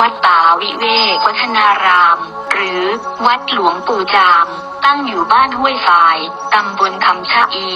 วัดป่าวิเวกวัฒนาราม หรือวัดหลวงปู่จาม ตั้งอยู่บ้านห้วยฝาย ตำบลคำชะอี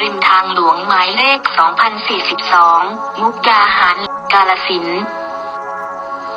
ริมทางหลวงหมายเลข 2042 มุกดาหาร กาลสิน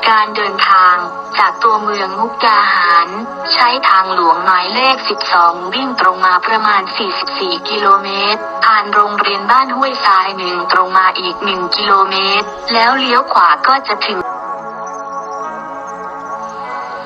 การเดินทางจากตัวเมืองมุกดาหาร ใช้ทางหลวงหมายเลข 12 วิ่งตรงมาประมาณ 44 กิโลเมตร ผ่านโรงเรียนบ้านห้วยทรายหนึ่งตรงมาอีก 1 กิโลเมตร แล้วเลี้ยวขวาก็จะถึง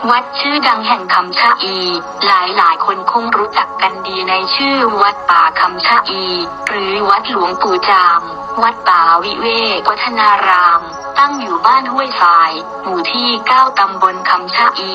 วัดชื่อดังแห่งคำชะอี หลายหลายคนคงรู้จักกันดีในชื่อวัดป่าคำชะอี หรือวัดหลวงปู่จาม วัดป่าวิเวกวัฒนาราม ตั้งอยู่บ้านห้วยทราย หมู่ที่ 9 ตำบลคำชะอี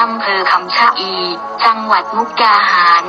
อำเภอคำชะอี จังหวัดมุกดาหาร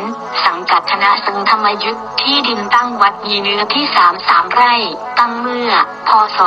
สังกัดคณะสังธรรมยุทธ์ที่ดินตั้งวัดมีเนื้อที่ 33 ไร่ ตั้งเมื่อ พศ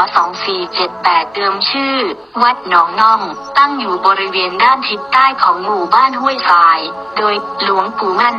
2478 เดิมชื่อ วัดหนองน่อง ตั้งอยู่บริเวณด้านทิศใต้ของหมู่บ้านห้วยทราย โดยหลวงปู่มั่น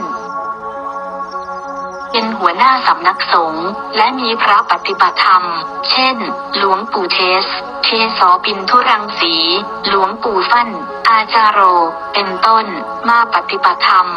เป็นหัวหน้าสำนักสงฆ์และมีพระปฏิบัติธรรม เช่น หลวงปู่เทส เทสอปินทุรังสี หลวงปู่ฟั่น อาจารโร เป็นต้น มาปฏิบัติธรรม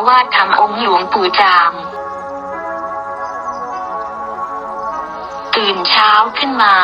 าวาสทำองค์หลวงปู่จาม ตื่นเช้าขึ้นมา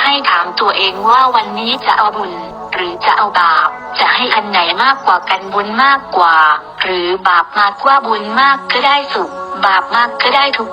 ให้ถามตัวเองว่าวันนี้จะเอาบุญ หรือจะเอาบาป จะให้อันไหนมากกว่ากันบุญมากกว่า หรือบาปมากกว่าบุญมากก็ได้สุข บาปมากก็ได้ทุก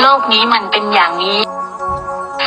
โลกนี้มันเป็นอย่างนี้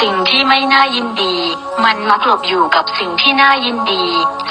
สิ่งที่ไม่น่ายินดี มันมักหลบอยู่กับสิ่งที่น่ายินดี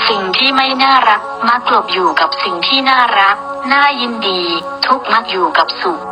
สิ่งที่ไม่น่ารัก มักหลบอยู่กับสิ่งที่น่ารัก น่ายินดี ทุกมักอยู่กับสุข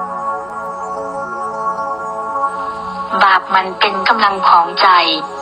บาปมันเป็นกำลังของใจ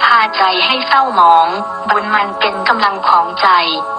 พาใจให้เศร้าหมอง บุญมันเป็นกำลังของใจ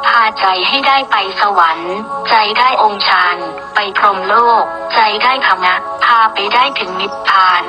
พาใจให้ได้ไปสวรรค์ ใจได้องค์ฌาน ไปพรหมโลก ใจได้ธรรมะ พาไปได้ถึงนิพพาน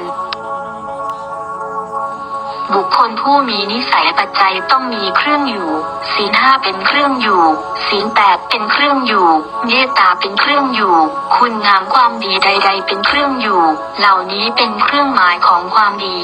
บุคคลผู้มีนิสัยปัจจัยต้องมีเครื่องอยู่ ศีลห้าเป็นเครื่องอยู่ ศีลแปดเป็นเครื่องอยู่ เมตตาเป็นเครื่องอยู่ คุณงามความดีใด ๆ เป็นเครื่องอยู่ เหล่านี้เป็นเครื่องหมายของความดี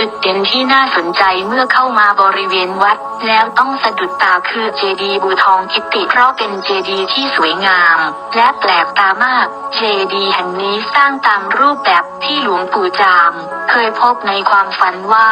จุด ด่นที่น่าสนใจเมื่อเข้ามาบริเวณวัด แล้วต้องสะดุดตาคือเจดีย์บูทองกิตติเพราะเป็นเจดีย์ที่สวยงาม และแปลกตามาก เจดีย์แห่งนี้สร้างตามรูปแบบที่หลวงปู่จาม เคยพบในความฝันว่า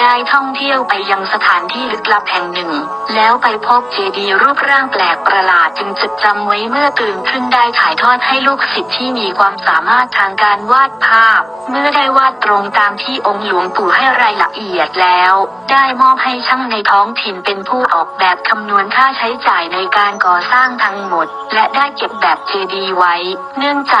ได้ท่องเที่ยวไปยังสถานที่ลึกลับแห่งหนึ่ง แล้วไปพบเจดีย์รูปร่างแปลกประหลาดจึงจดจำไว้เมื่อตื่นขึ้นได้ถ่ายทอดให้ลูกศิษย์ที่มีความสามารถทางการวาดภาพ เมื่อได้วาดตรงตามที่องค์หลวงปู่ให้รายละเอียดแล้ว ได้มอบให้ช่างในท้องถิ่นเป็นผู้ออกแบบคำนวณค่าใช้จ่ายในการก่อสร้างทั้งหมด และได้เก็บแบบเจดีย์ไว้ เนื่องจา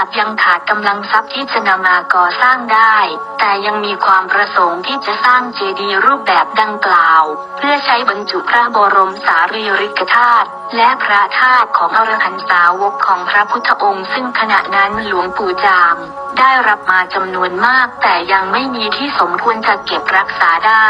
กยังขาดกำลังทรัพย์ที่จะนำมาก่อสร้างได้ แต่ยังมีความประสงค์ที่จะสร้างเจดีย์รูปแบบดังกล่าว เพื่อใช้บรรจุพระบรมสารีริกธาตุและพระธาตุของอรหันตสาวกของพระพุทธองค์ ซึ่งขณะนั้นหลวงปู่จาม ได้รับมาจำนวนมาก แต่ยังไม่มีที่สมควรจะเก็บรักษาได้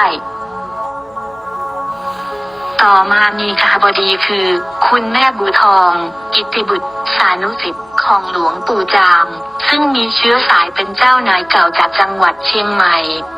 ต่อมามีคาบดีคือ คุณแม่บูทอง กิตติบุตร สานุสิทธิ ของหลวงปู่จาม ซึ่งมีเชื้อสายเป็นเจ้านายเก่าจากจังหวัดเชียงใหม่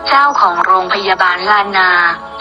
เจ้าของโรงพยาบาลลานา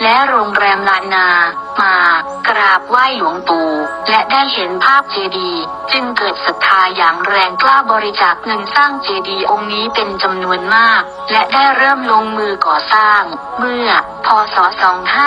และโรงแรมลานนา มากราบไหว้หลวงปู่ และได้เห็นภาพเจดีย์จึงเกิดศรัทธาอย่างแรงกล้าบริจาคเงินสร้างเจดีย์องค์นี้เป็นจำนวนมาก และได้เริ่มลงมือก่อสร้าง เมื่อ พศ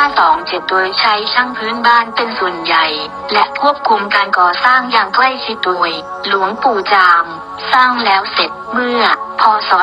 2527 โดยใช้ช่างพื้นบ้านเป็นส่วนใหญ่ และควบคุมการก่อสร้างอย่างใกล้ชิดโดยหลวงปู่จาม สร้างแล้วเสร็จเมื่อ พศ 2530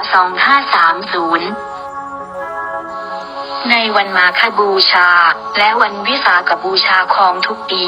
ในวันมาคบูชา และวันวิสาขบูชาของทุกปี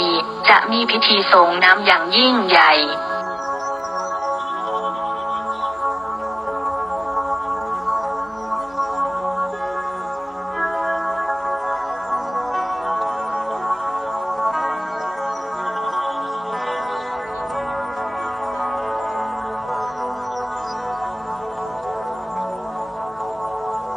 จะมีพิธีส่งน้ำอย่างยิ่งใหญ่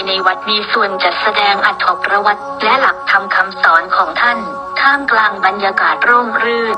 ายในวัดมีส่วนจัดแสดงอัฐประวัติ และหลักธรรมคำสอนของท่าน ท่ามกลางบรรยากาศร่มรื่น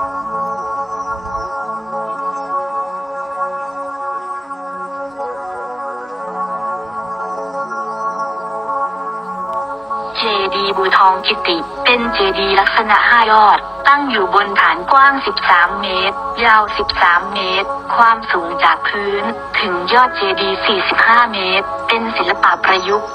เจดีย์บูทองกิติ เป็นเจดีย์ลักษณะห้ายอด ตั้งอยู่บนฐานกว้าง 13 เมตร ยาว 13 เมตร ความสูงจากพื้น ถึงยอดเจดีย์45 เมตร เป็นศิลปะประยุกต์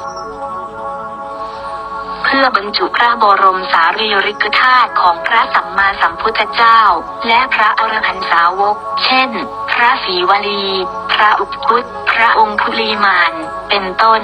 เพื่อบรรจุพระบรมสารีริกธาตุของพระสัมมาสัมพุทธเจ้า และพระอรหันตสาวก เช่น พระศรีวลี พระอุปคุตพระองคุลีมาน เป็นต้น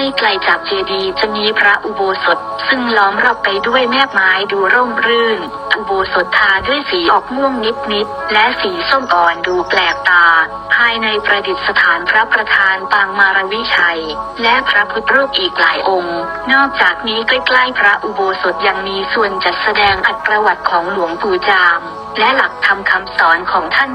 ไม่ไกลจากเจดีย์จะมีพระอุโบสถ ซึ่งล้อมรอบไปด้วยแมกไม้ดูร่มรื่น อุโบสถทาด้วยสีออกม่วงนิดๆและสีส้มอ่อนดูแปลกตา ภายในประดิษฐานพระประธานปางมารวิชัย และพระพุทธรูปอีกหลายองค์ นอกจากนี้ใกล้ๆพระอุโบสถยังมีส่วนจัดแสดงอัตประวัติของหลวงปู่จาม และหลักธรรมคำสอนของท่าน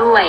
ด้วย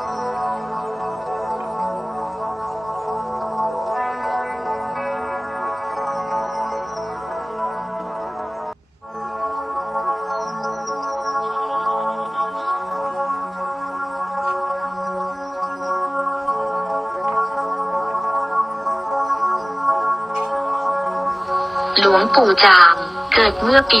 หลวงปู่จาม เกิดเมื่อปี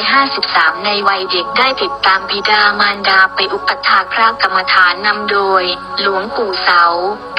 2453 ในวัยเด็กได้ติดตามบิดามารดาไปอุปถากพระกรรมฐานนำโดย หลวงปู่เสา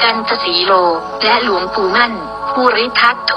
กันตสีโล และหลวงปู่มั่น ภูริทัตโท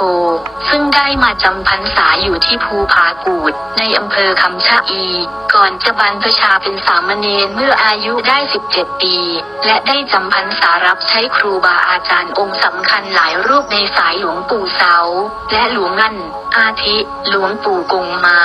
ซึ่ง ได้มาจำพรรษาอยู่ที่ภูผากูด ในอำเภอคำชะอี ก่อนจะบรรพชาเป็นสามเณรเมื่ออายุได้ 17 ปี และได้จำพรรษารับใช้ครูบาอาจารย์องค์สำคัญหลายรูปในสายหลวงปู่เสา และหลวงงันอาทิ หลวงปู่กงมา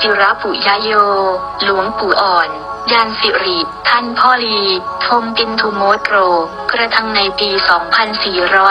จิระปุยโย หลวงปู่อ่อนยานสิริ ท่านพ่อลีทมปินทุโมโร กระทั่งในปี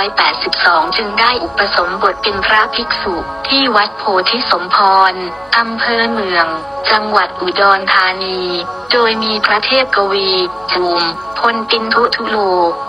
2482 จึงได้อุปสมบทเป็นพระภิกษุที่วัดโพธิสมพร อำเภอเมือง จังหวัดอุดรธานี โดยมีพระเทพกวีจูม พลปินทุทุโล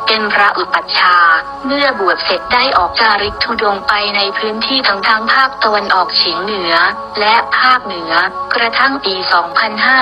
เป็นพระอุปัชฌาย์เมื่อบวชเสร็จได้ออกจาริกธุดงไปในพื้นที่ทั้งทางภาคตะวันออกเฉียงเหนือ และภาคเหนือ กระทั่งปี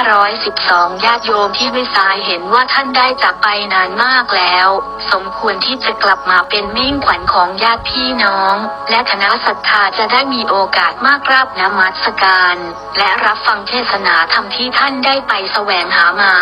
2512 ญาติโยมที่วิสายเห็นว่าท่านได้จากไปนานมากแล้ว สมควรที่จะกลับมาเป็นมิ่งขวัญของญาติพี่น้อง และคณะศรัทธาจะได้มีโอกาสมากราบนมัสการ และรับฟังเทศนาธรรมที่ท่านได้ไปแสวงหามา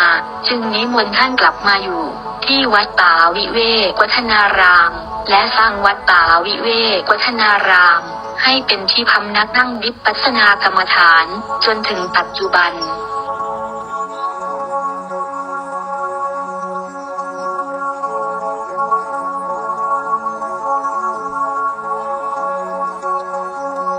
จึงนิมนต์ท่านกลับมาอยู่ที่วัดป่าวิเวกวัฒนาราม และสร้างวัดป่าวิเวกวัฒนาราม ให้เป็นที่พำนักนั่งวิปัสสนากรรมฐาน จนถึงปัจจุบัน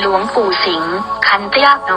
หลวงปู่สิงห์คันเตียโน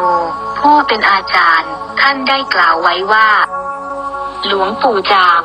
ผู้เป็นอาจารย์ ท่านได้กล่าวไว้ว่า หลวงปู่จาม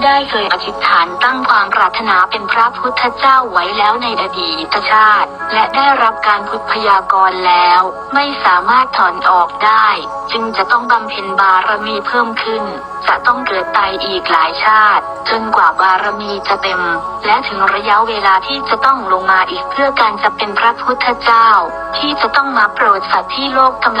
ได้เคยอธิษฐานตั้งความปรารถนาเป็นพระพุทธเจ้าไว้แล้วในอดีตชาติ และได้รับการพุทธพยากรณ์แล้ว ไม่สามารถถอนออกได้ จึงจะต้องบำเพ็ญบารมีเพิ่มขึ้น จะต้องเกิดตายอีกหลายชาติ จนกว่าบารมีจะเต็ม และถึงระยะเวลาที่จะต้องลงมาอีกเพื่อการจะเป็นพระพุทธเจ้า ที่จะต้องมาโปรดสัตว์ที่โลกกำ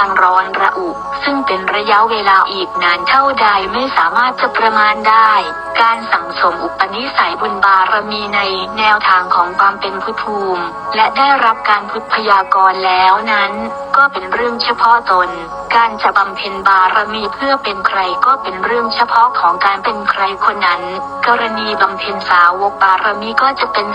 ลังร้อนระอุซึ่งเป็นระยะเวลาอีกนานเท่าใดไม่สามารถจะประมาณได้ การสั่งสมอุปนิสัยบุญบารมีในแนวทางของความเป็นพุทธภูมิ และได้รับการพุทธพยากรณ์แล้วนั้น ก็เป็นเรื่องเฉพาะตน การจะบำเพ็ญบารมีเพื่อเป็นใครก็เป็นเรื่องเฉพาะของการเป็นใครคนนั้น กรณีบำเพ็ญสาวกบารมีก็จะเป็น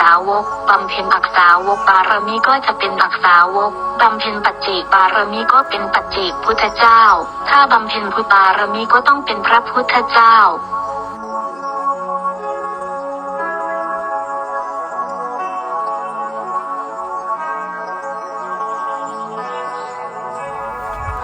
สาวกบำเพ็ญอักสาวกบารมีก็จะเป็นอักสาวกบำเพ็ญปัจเจกบารมีก็เป็นปัจเจกพุทธเจ้า ถ้าบำเพ็ญพุทธบารมีก็ต้องเป็นพระพุทธเจ้า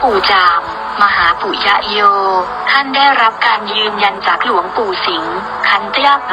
ปู่จาม มหาปุยะโย ท่านได้รับการยืนยันจากหลวงปู่สิงห์คันเตียโน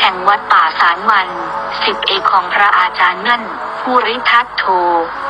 แห่งวัดป่าสารมัน สิบเอกของพระอาจารย์นั่นผู้ริทัตโท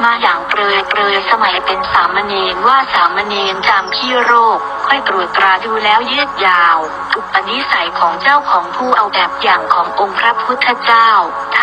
มาอย่างเปรยเปรยสมัยเป็นสามเณรว่าสามเณรจามขี้โรค ค่อยตรวจตราดูแล้วยืดยาวอุปนิสัยของเจ้าของผู้เอาแบบอย่างขององค์พระพุทธเจ้า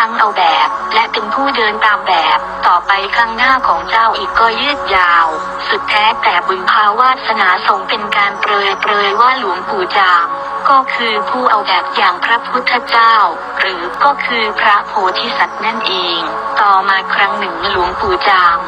ทั้งเอาแบบ และเป็นผู้เดินตามแบบ ต่อไปข้างหน้าของเจ้าอีกก็ยืดยาว สุดแท้แต่บุญภาวาสนาสงเป็นการเปรยเปรยว่าหลวงปู่จามก็คือผู้เอาแบบอย่างพระพุทธเจ้า หรือก็คือพระโพธิสัตว์นั่นเอง ต่อมาครั้งหนึ่งหลวงปู่จาม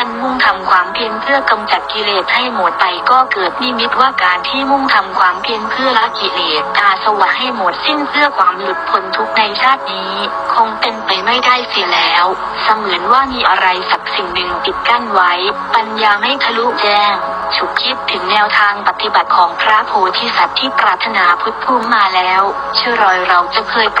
านมุ่งทำความเพียรเพื่อกำจัดกิเลสให้หมดไปก็เกิดนิมิตว่าการที่มุ่งทำความเพียรเพื่อละกิเลสตาสวะให้หมดสิ้นเพื่อความหลุดพ้นทุกในชาตินี้ คงเป็นไปไม่ได้เสียแล้ว เสมือนว่ามีอะไรสักสิ่งหนึ่งปิดกั้นไว้ ปัญญาไม่ทะลุแจ้ง ฉุกคิดถึงแนวทางปฏิบัติของพระโพธิสัตว์ที่ปรารถนาพุทธภูมิมาแล้ว เชื่อรอยเราจะเคยป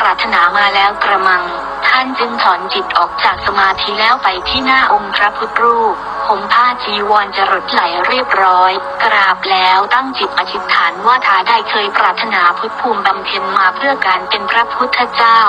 รารถนามาแล้วกระมัง ท่านจึงถอนจิตออกจากสมาธิแล้วไปที่หน้าองค์พระพุทธรูปผมผ้าจีวรจะรดไหลเรียบร้อย กราบแล้วตั้งจิตอธิษฐานว่าถ้าได้เคยปรารถนาพุทธภูมิบำเพ็ญมาเพื่อการเป็นพระพุทธเจ้า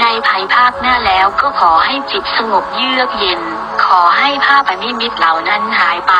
ในภายภาคหน้าแล้วก็ขอให้จิตสงบเยือกเย็น ขอให้ภาพอนิมิตเหล่านั้นหายไป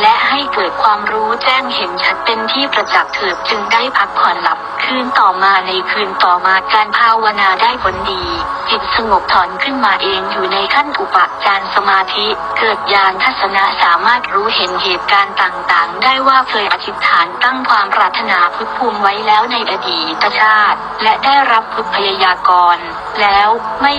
และให้เกิดความรู้แจ้งเห็นชัดเป็นที่ประจักษ์เถิดจึงได้พักผ่อนหลับคืนต่อมาในคืนต่อมาการภาวนาได้ผลดี จิตสงบถอนขึ้นมาเองอยู่ในขั้นอุปจารสมาธิ เกิดญาณทัศนะสามารถรู้เห็นเหตุการณ์ต่างๆ ได้ว่าเคยอธิษฐานตั้งความปรารถนาพุทธภูมิไว้แล้วในอดีตชาติ และได้รับพุทธพยายากรแล้วไม่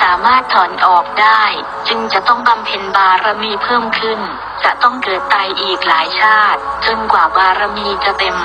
สามารถถอนออกได้ จึงจะต้องบำเพ็ญบารมีเพิ่มขึ้น จะต้องเกิดตายอีกหลายชาติ จนกว่าบารมีจะเต็ม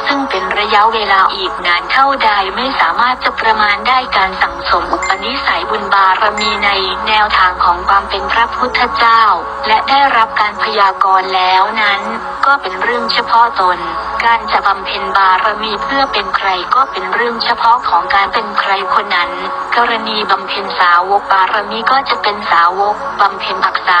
ซึ่งเป็นระยะเวลาอีกนานเท่าใดไม่สามารถจะประมาณได้การสั่งสมอุปนิสัยบุญบารมีในแนวทางของความเป็นพระพุทธเจ้า และได้รับการพยากรณ์แล้วนั้น ก็เป็นเรื่องเฉพาะตน การจะบำเพ็ญบารมีเพื่อเป็นใครก็เป็นเรื่องเฉพาะของการเป็นใครคนนั้น กรณีบำเพ็ญสาวกบารมีก็จะเป็นสาวกบำเพ็ญอักษา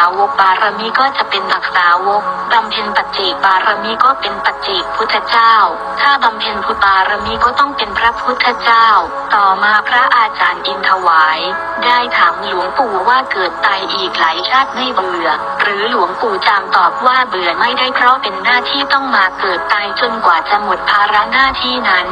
วกบารมีก็จะเป็นอักษาวกบำเพ็ญปัจเจกบารมีก็เป็นปัจเจกพุทธเจ้า ถ้าบำเพ็ญพุทธบารมีก็ต้องเป็นพระพุทธเจ้า ต่อมาพระอาจารย์อินทวาย ได้ถามหลวงปู่ว่าเกิดตายอีกหลายชาติไม่เบื่อ หรือหลวงปู่จามตอบว่าเบื่อไม่ได้เพราะเป็นหน้าที่ต้องมาเกิดตายจนกว่าจะหมดภาระหน้าที่นั้น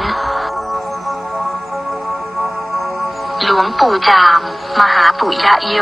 หลวงปู่จาม มหาปุยะโย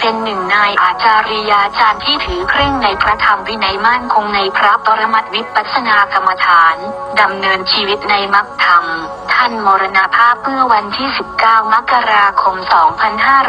เป็นหนึ่งในอาจาริยาจารย์ที่ถือเคร่งในพระธรรมวินัยมั่นคงในพระปรมัตวิปัสสนากรรมฐาน ดำเนินชีวิตในมรรคธรรมท่านมรณภาพเมื่อวันที่ 19 มกราคม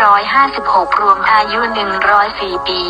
2556 รวมอายุ 104 ปี